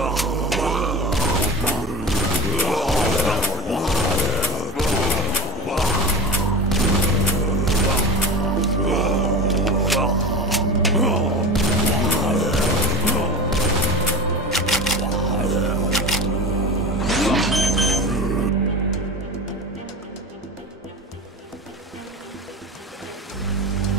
Whoa.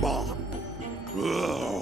Bother.